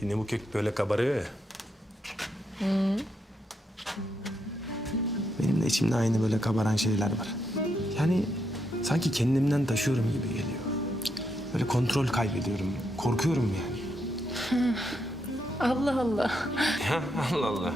Şimdi bu kök böyle kabarıyor ya. Benim de içimde aynı böyle kabaran şeyler var. Yani sanki kendimden taşıyorum gibi geliyor. Böyle kontrol kaybediyorum. Korkuyorum yani. Allah Allah. Ya Allah Allah.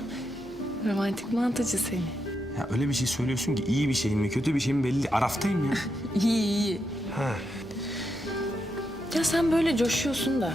Romantik mantıcı seni. Ya öyle bir şey söylüyorsun ki iyi bir şey mi kötü bir şey mi belli. değil. Araftayım ya. İyi iyi. ha. Ya sen böyle coşuyorsun da.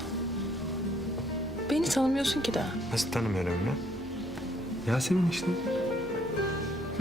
Beni tanımıyorsun ki daha. Nasıl tanımıyorum ya? Yasemin işte.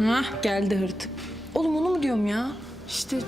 Hah geldi hırtık. Oğlum onu mu diyorum ya? İşte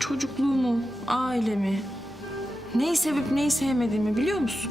çocukluğumu, ailemi, neyi sevip neyi sevmediğimi biliyor musun?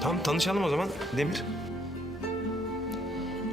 Tamam tanışalım o zaman Demir.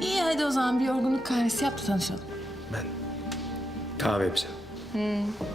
İyi hadi o zaman bir yorgunluk kahvesi yap da tanışalım. Ben. Kahve yapacağım.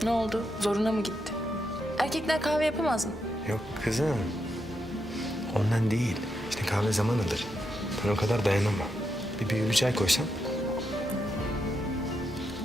Ne oldu? Zoruna mı gitti? Erkekler kahve yapamaz mı? Yok kızım. Ondan değil. İşte kahve zaman alır. Ben o kadar dayanamam. Bir büyülü çay koysam.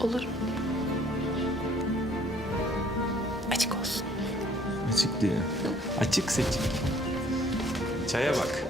Olur. Açık olsun. Açık diyor. Açık seçik. Çaya bak.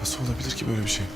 Nasıl olabilir ki böyle bir şey?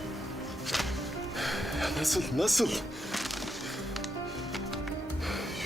Nasıl, nasıl?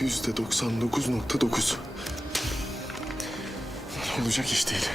Yüzde 99.9. Olacak iş değil.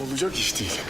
Olacak iş değil.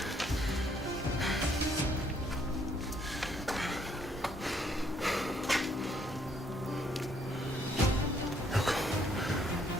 Yok.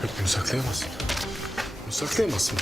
Yok bunu saklayamazsın. Bunu saklayamazsın.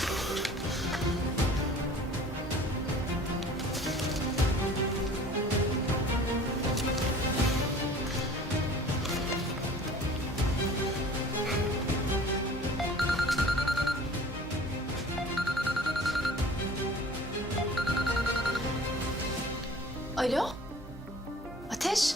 Ateş?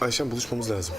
Ayşen buluşmamız lazım.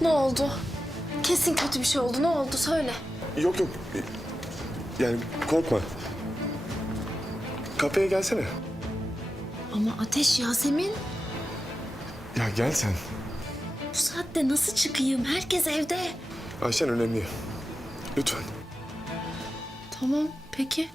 Ne oldu? Kesin kötü bir şey oldu. Ne oldu? Söyle. Yok yok. Yani korkma. Kafeye gelsene. Ama Ateş Yasemin Ya gel sen. bu saatte nasıl çıkayım? Herkes evde. Ayşen önemli. Lütfen. Tamam peki.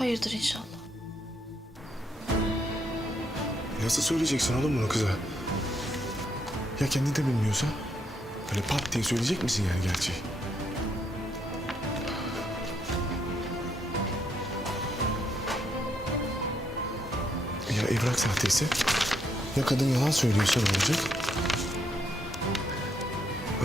Hayırdır inşallah. Nasıl söyleyeceksin oğlum bunu kıza? Ya kendi de bilmiyorsa? Böyle pat diye söyleyecek misin yani gerçeği? Ya evrak sahteyse? Ya kadın yalan söylüyorsa ne olacak?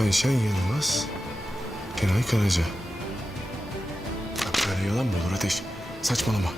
Ayşen Yılmaz, Kenay Karaca. Bak böyle yalan mı olur Ateş? Saçmalama.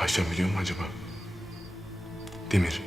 Ayşen biliyor mu acaba? Demir.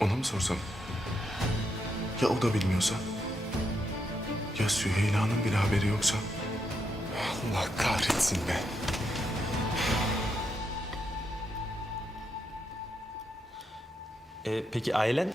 Ona mı sorsam? Ya o da bilmiyorsa? Ya Süheyla'nın bile haberi yoksa? Allah kahretsin be. E, peki ailen?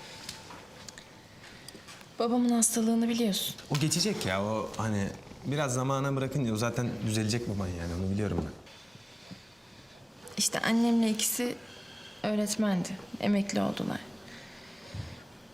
Babamın hastalığını biliyorsun. O geçecek ya. O hani biraz zamana bırakınca o zaten düzelecek baban yani. Onu biliyorum ben. İşte annemle ikisi öğretmendi. Emekli oldular.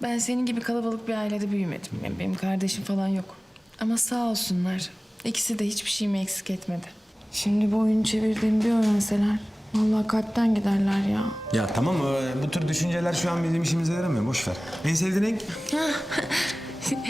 Ben senin gibi kalabalık bir ailede büyümedim. Yani benim kardeşim falan yok. Ama sağ olsunlar. İkisi de hiçbir şeyimi eksik etmedi. Şimdi bu oyunu çevirdiğimi bir öğrenseler... Vallahi kalpten giderler ya. Ya tamam e, bu tür düşünceler şu an bizim işimize yaramıyor. Boş ver. En sevdiğin renk?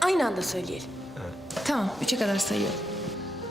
Aynı anda söyleyelim. Tamam, üçe kadar sayıyorum.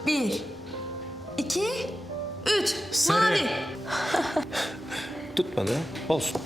Bir, iki, üç. Sarı. Mavi. Tutmadı. Olsun.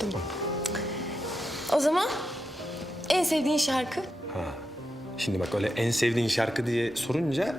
tamam. O zaman en sevdiğin şarkı? Şimdi bak öyle en sevdiğin şarkı diye sorunca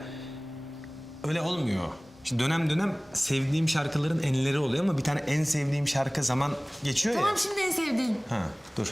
öyle olmuyor. Şimdi dönem dönem sevdiğim şarkıların enleri oluyor ama bir tane en sevdiğim şarkı zaman geçiyor ya. Tamam şimdi en sevdiğin. Ha dur.